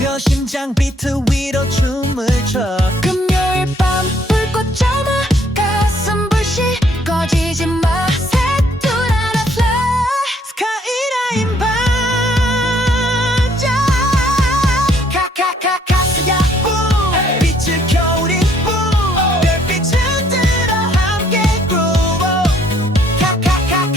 울려 심장 비트 위로 춤을 춰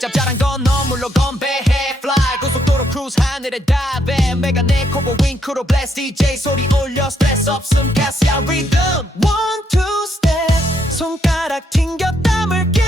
짭짤한 건 너물로 건배해 Fly 고속도로 크루즈 하늘에 다배 메가 내 코보 윙크로 blast DJ 소리 올려 스트레스 없음 가스야 rhythm One two step 손가락 튕겨 담을게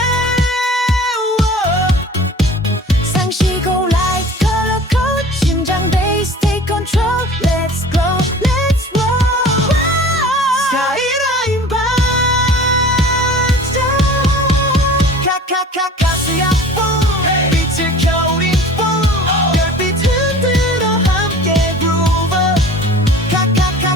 상시고 light color code 심장 bass take control let's go let's roll 스카이라인 반짝 카카카카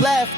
left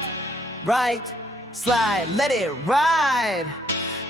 right slide let it ride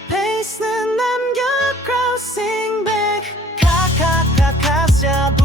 페이스는 남겨 crossing back 카카카카스야 붐